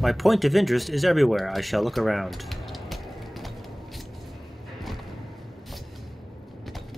My point of interest is everywhere. I shall look around.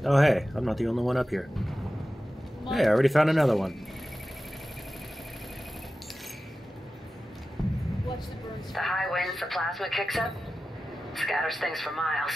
Oh hey, I'm not the only one up here. Hey, I already found another one. The high winds the plasma kicks up scatters things for miles.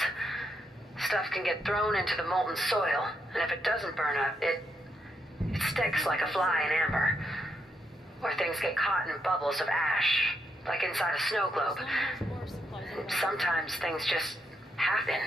Stuff can get thrown into the molten soil, and if it doesn't burn up, it it sticks like a fly in amber. Or things get caught in bubbles of ash, like inside a snow globe. Sometimes things just happen.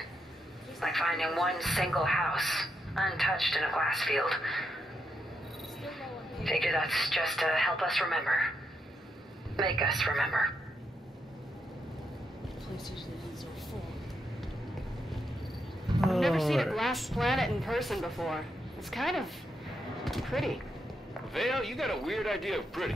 Like finding one single house, untouched in a glass field. Figure that's just to help us remember. Make us remember. I've never seen a oh. glass planet in person before. It's kind of pretty. Vale, you got a weird idea of pretty.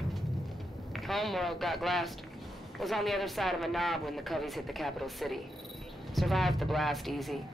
Homeworld got glassed. Was on the other side of a knob when the Coveys hit the capital city. Survived the blast easy.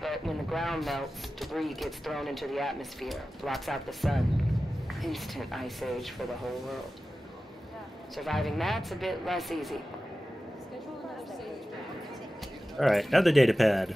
But when the ground melts, debris gets thrown into the atmosphere, blocks out the sun. Instant ice age for the whole world. Surviving that's a bit less easy. Alright, another data pad.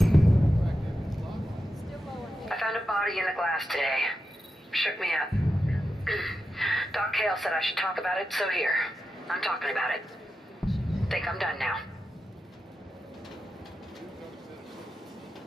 I found a body in the glass today. Shook me up. Doc Hale said I should talk about it, so here. I'm talking about it. Think I'm done now.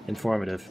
Informative.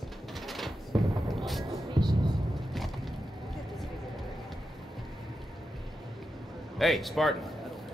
Hey, Spartan.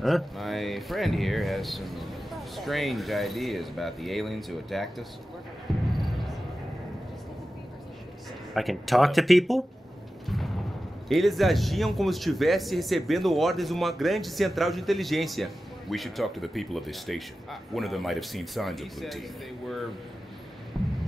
Huh? My friend here has some strange ideas about the aliens who attacked us. I can talk to people? Eles agiam como se estivesse recebendo ordens de uma grande central de inteligência. We should talk to the people of this station. One of them might have seen signs of blue team. they were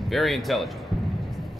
very intelligent.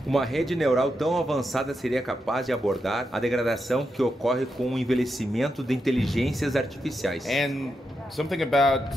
Uma rede neural tão avançada seria capaz de abordar a degradação que ocorre com o envelhecimento de inteligências artificiais. And something about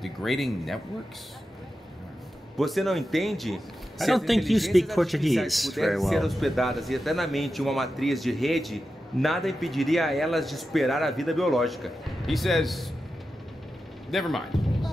degrading networks? Você não entende? I Se don't as think you speak inteligências Portuguese artificiais very pudessem ser well. hospedadas eternamente em uma matriz de rede, nada impediria a elas de esperar a vida biológica. He says, never mind.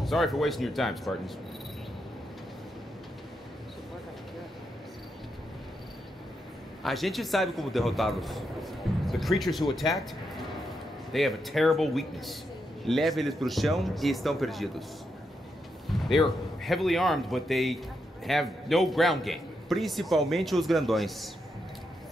Sorry for wasting your time, Spartans. A gente sabe como derrotá-los. The creatures who attacked, they have a terrible weakness. Leve eles para o chão e estão perdidos. They are heavily armed, but they have no ground game. Principalmente os grandões.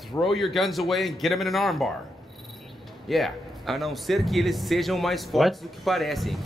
Throw your guns away and get them in an armbar. Yeah, A não ser que eles sejam mais fortes do que parecem.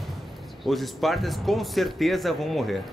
Os Espartas com certeza vão morrer.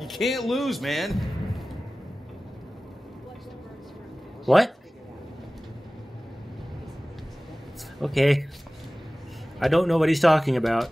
you can't lose, man. What? Okay. I don't know what he's talking about.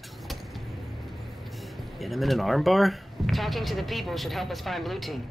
Get him in an armbar? Talking to the people should help us find Blue Team.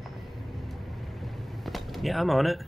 Yeah, I'm on it.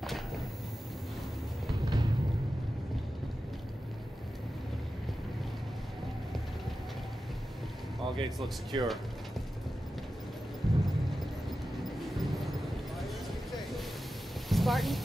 All gates look secure. Spartan?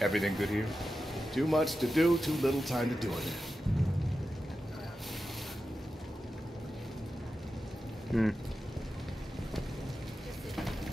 Everything good here? Too much to do, too little time to do it.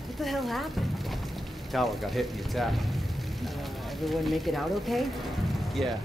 What the hell happened? Tower got hit in the attack. Uh, everyone make it out okay? Yeah,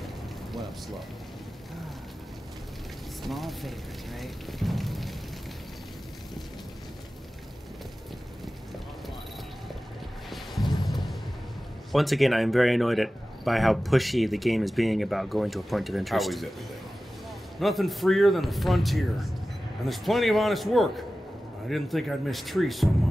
went up slow. Small favors, right? Once again, I am very annoyed at by how pushy the game is being about going to a point of interest. is everything? Nothing freer than the frontier. And there's plenty of honest work. I didn't think I'd miss trees so much.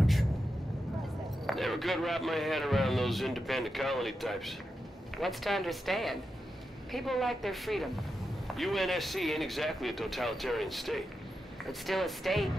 Never could wrap my head around those independent colony types. What's to understand? People like their freedom. UNSC ain't exactly a totalitarian state. It's still a state.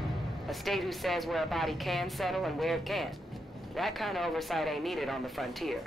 A state who says where a body can settle and where it can't. That kind of oversight ain't needed on the frontier.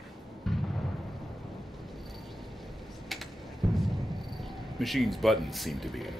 Machine's buttons seem to be in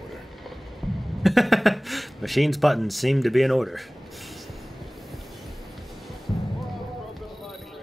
order. Machine's buttons seem to be in order.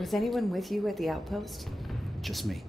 Was anyone with you at the outpost? Just me.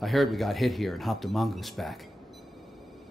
I heard we got hit here and hopped a mongoose back.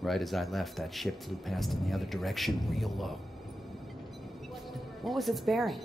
Right as I left, that ship flew past in the other direction, real low. What was its bearing?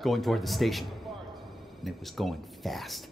Going toward the station. And it was going fast.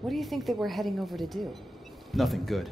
What do you think they were heading over to do? Nothing good.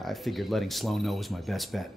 I figured letting Sloan know was my best bet.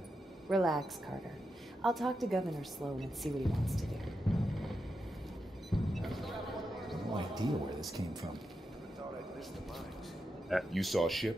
Relax, Carter. I'll talk to Governor Sloan and see what he wants to do. No idea where this came from. Uh, you saw a ship?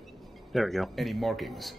There we go. Any markings?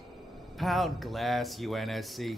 Pound glass, UNSC.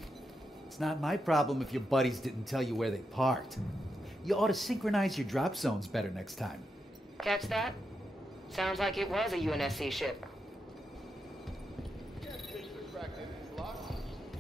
It's not my problem if your buddies didn't tell you where they parked. You ought to synchronize your drop zones better next time. Catch that? Sounds like it was a UNSC ship.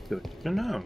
Good to know.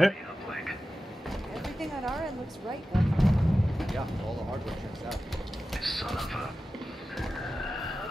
Something's wrong with the uplink. Everything on our end looks right, Governor. Yeah, all the hardware checks out. Son of a...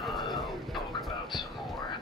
I'll poke about some more.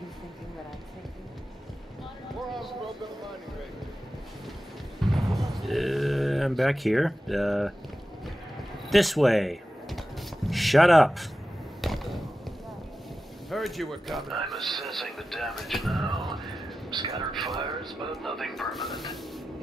You thinking that I'm thinking? Uh, I'm back here. Uh, this way. Shut up. Heard you were coming. I'm assessing the damage now. Scattered fires, but nothing permanent.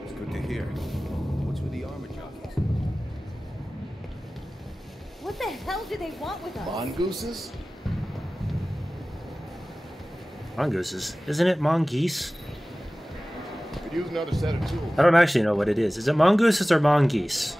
It's good to hear. What's with the armor jockeys? What the hell do they want with us? Mongooses? Mongooses. Isn't it mongoose? Could use another set of tools. I don't actually know what it is. Is it mongooses or mongoose?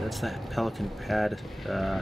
That's that pelican pad. Uh,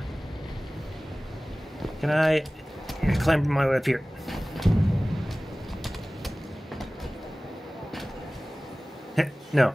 can I climb my way up here? Heh, no. I need to be buckled along at 12 again.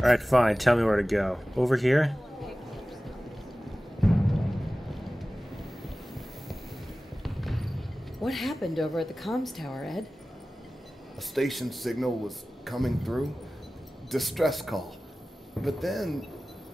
Alright, fine. Tell me where to go. Over here? What happened over at the comms tower, Ed? A station signal was coming through. Distress call. But then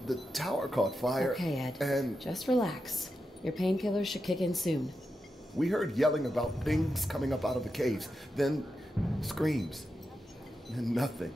the tower caught fire. Okay, Ed. And Just relax. Your painkillers should kick in soon. We heard yelling about things coming up out of the caves. Then screams. And nothing.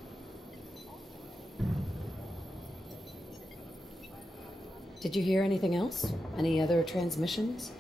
Did you hear anything else? Any other transmissions?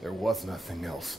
There was nothing else.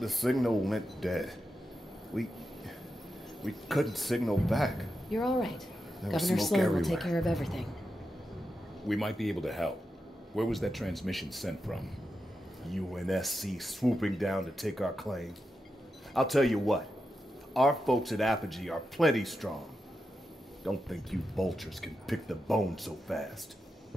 The signal went dead. We. We couldn't signal back. You're all right. There Governor smoke Sloan will take care of everything. We might be able to help. Where was that transmission sent from? UNSC swooping down to take our claim. I'll tell you what, our folks at Apogee are plenty strong. Don't think you vultures can pick the bone so fast.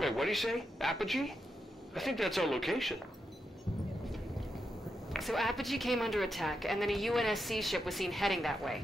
Wait, what do you say? Apogee? I think that's our location. So Apogee came under attack, and then a UNSC ship was seen heading that way.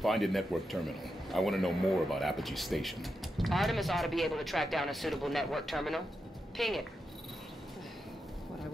Find a network terminal. I want to know more about Apogee Station. Artemis ought to be able to track down a suitable network terminal. Ping it.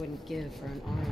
What I wouldn't give for an arm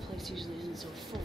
place usually isn't so full.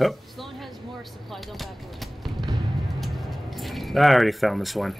Oh, Sloan has more supplies on back. I already found this one.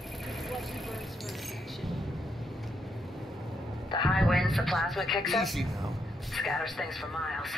The high winds the plasma kicks up. Easy now. Scatters things for miles.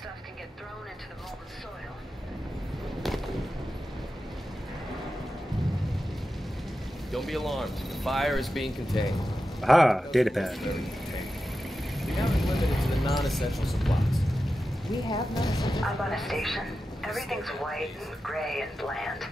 Stuff can get thrown into the molten soil. Don't be alarmed. The fire is being contained. Ah, data pad. We haven't limited to the non-essential supplies. We have none of Up on a station, everything's white and gray and bland.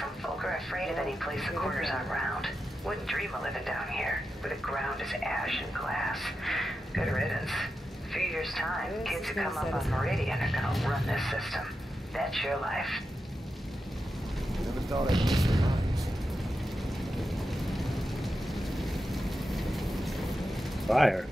Some folk are afraid of any place the corners aren't round. Wouldn't dream of living down here, where the ground is ash and glass. Good riddance. A few years' time, kids who come up on Meridian are gonna run this system. That's your life. I Never thought I'd miss the lines. Fire. All gates secure. Nothing to report from here.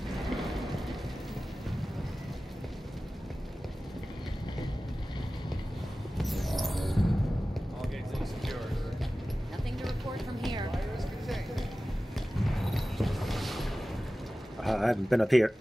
Uh, I haven't been up here.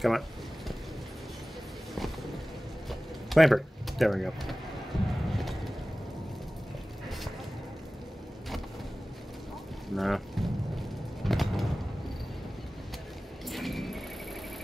Come on. Lambert. There we go. No.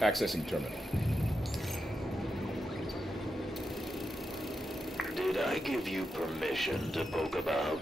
Accessing terminal. Did I give you permission to poke about?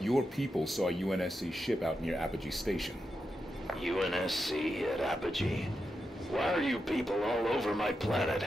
Your people saw a UNSC ship out near Apogee Station. UNSC at Apogee? Why are you people all over my planet?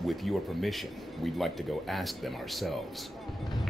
With your permission, we'd like to go ask them ourselves.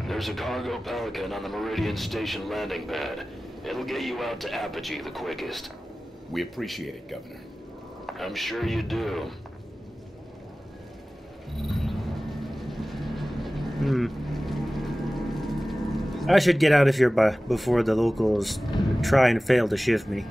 There's a cargo Pelican on the Meridian Station landing pad. It'll get you out to Apogee the quickest. We appreciate it, Governor. I'm sure you do. Hmm. I should get out of here by before the locals try and fail to shift me.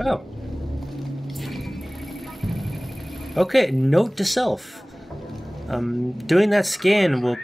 Oh. Okay, note to self. Um, doing that scan will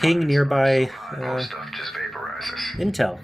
ping nearby uh, stuff just vaporizes. intel.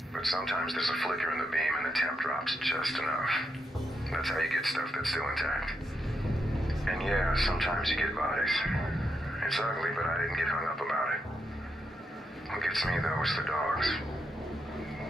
Gets me, though, is the dogs.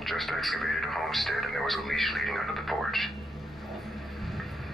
Just excavated a homestead and there was a leash leading under the porch.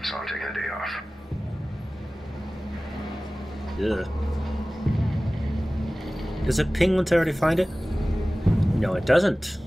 So I'm taking a day off. Yeah. Does it ping already find it? No, it doesn't.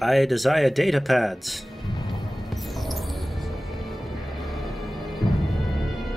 I desire data pads.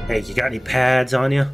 Hey, you got any pads on you?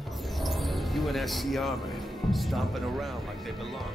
UNSC armor, stomping around like they belong.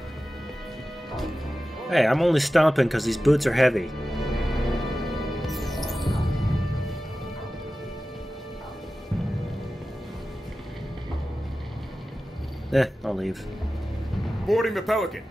Hey, I'm only stomping because these boots are heavy. Eh, I'll leave. Boarding the Pelican.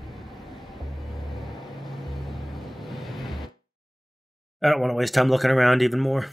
I don't want to waste time looking around even more.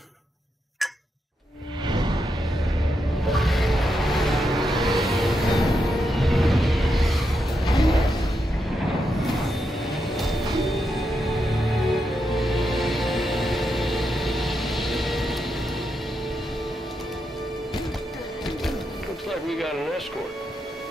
Looks like we got an escort.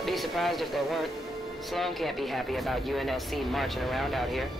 Be surprised if there weren't. Sloan can't be happy about UNSC marching around out here.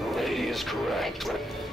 The lady is correct.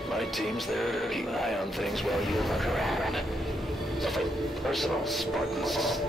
My team's there to keep an eye on things while you look around. Nothing personal, Spartans.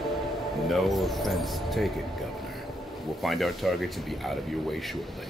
No offense taken, Governor. We'll find our targets and be out of your way shortly.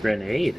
Grenade.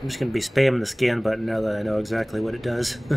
I'm just gonna be spamming the scan button now that I know exactly what it does.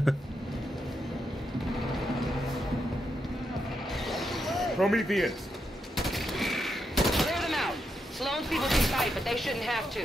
Prometheans! Clear them out. Sloan's people can fight, but they shouldn't have to.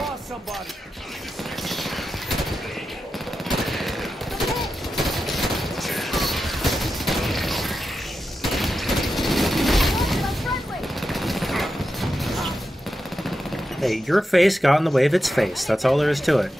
Lost somebody. Hey, your face got in the way of its face. That's all there is to it.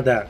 Have that.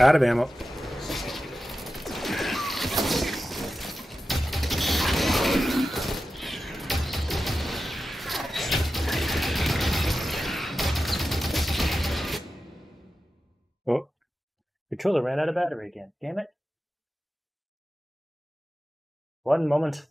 Out of ammo. Controller ran out of battery again. Damn it. One moment.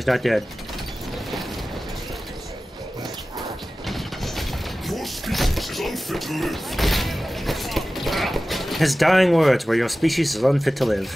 He's not dead. His dying words were, Your species is unfit to live.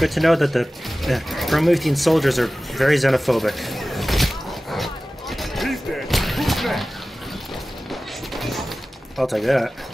Good to know that the uh, Promethean soldiers are very xenophobic. I'll take that.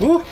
Woo!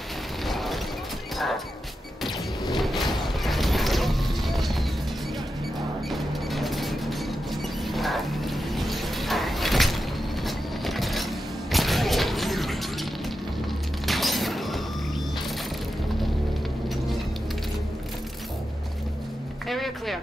Area clear.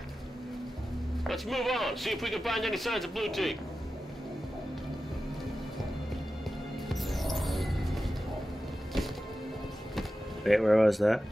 Let's move on, see if we can find any signs of blue team. Wait, where was that?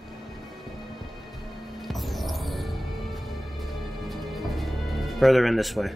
Further in this way.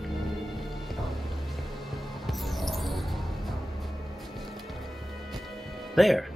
There.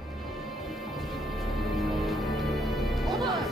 Hold on!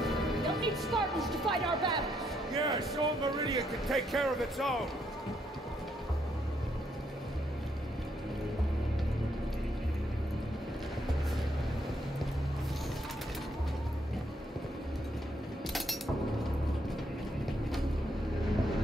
Don't need Spartans to fight our battles! Yeah, show 'em Meridian can take care of its own.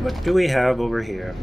What do we have over here?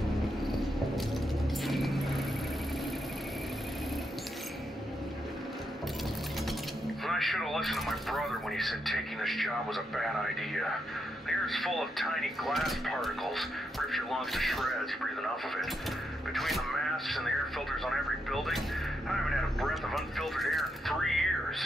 I should have listened to my brother when he said taking this job was a bad idea. The air is full of tiny glass particles. Rips your lungs to shreds. You breathe enough of it. Between the masks and the air filters on every building, I haven't had a breath of unfiltered air in three years.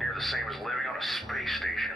Near the same as living on a space station.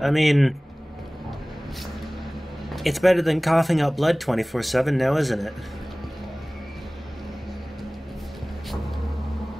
I mean, it's better than coughing up blood 24 7 now, isn't it?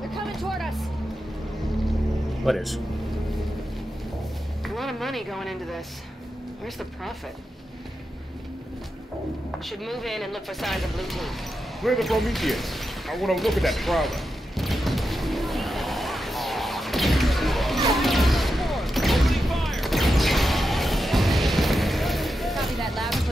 They're coming toward us! What is? A lot of money going into this. Where's the profit? Should move in and look for signs of blue team. Where are the Prometheus? I want to look at that prowler.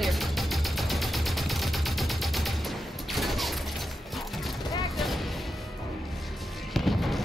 Clear.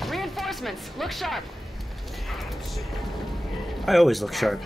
Reinforcements! Look sharp! I always look sharp.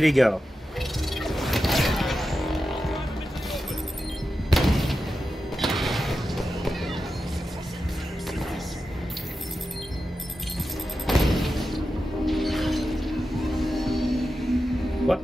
Did he go? What?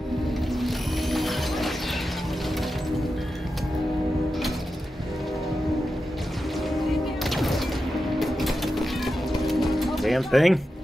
Damn thing.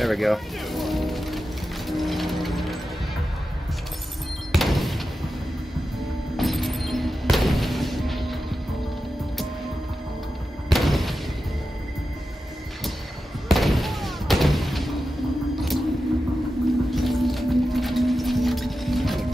There we go.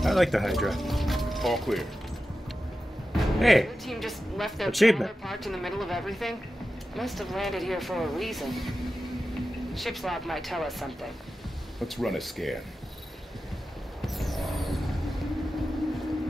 I like the Hydra. All clear. Hey, Your team just left their Achievement. trailer parked in the middle of everything? Must have landed here for a reason. Ship's log might tell us something. Let's run a scan.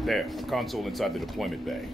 There, a console inside the deployment bay.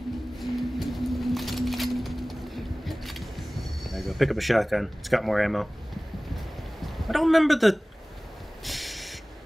I go pick up a shotgun. It's got more ammo. I don't remember the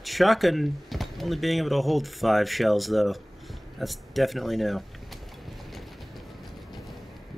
shotgun only being able to hold five shells, though. That's definitely new.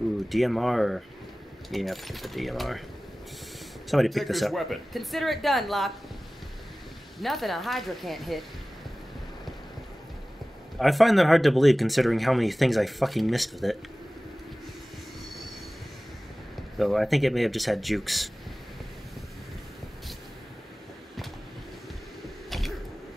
Ooh, DMR. Yeah, get the DMR. Somebody pick this up. weapon. Consider it done, Locke. Nothing a Hydra can't hit. I find that hard to believe considering how many things I fucking missed with it. So I think it may have just had jukes.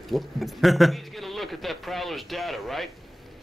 Whoop. need to get a look at that Prowler's data, right?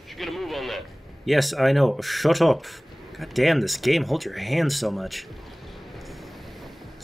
Should get a move on that. yes, I know. Shut up. God damn, this game holds your hands so much.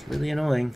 Really annoying.